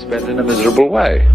spent in a miserable way.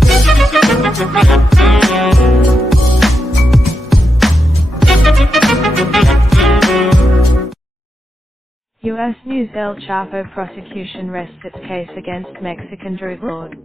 U.S. News El Chapo prosecution rests its case against Mexican drug lord.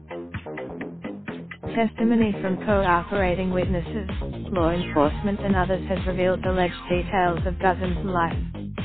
Testimony from cooperating witnesses, law enforcement and others has revealed alleged details of Guzman's life,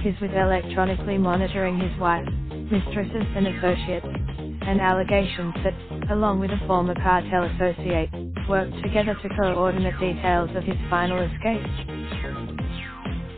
his with electronically monitoring his wife, mistresses and associates, and allegations that, along with a former cartel associate, worked together to coordinate details of his final escape.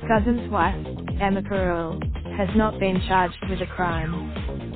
Guzman's wife, Emma Coronel, has not been charged with a crime.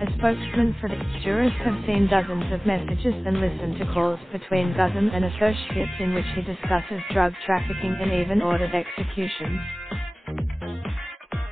A spokesman for the jurors have seen dozens of messages and listened to calls between Guzman and associates in which he discusses drug trafficking and even ordered executions.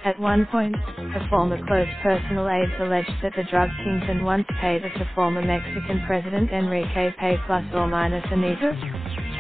At one point, a former close personal aide alleged that the drug kingpin once paid to former Mexican President Enrique Pay plus or minus Anita.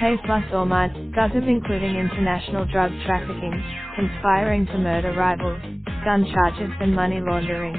Pay plus or minus, including international drug trafficking, conspiring to murder rivals, gun charges and money laundering.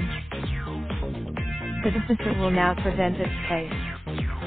The defendant will now present its case.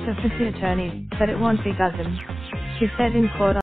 Sophisticated attorney, but it won't be Guzman. She said in court on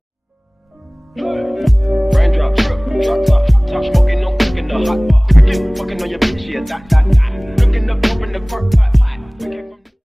Fucking on your bitch, yeah, dot, dot, dot. Looking up, open the court pot.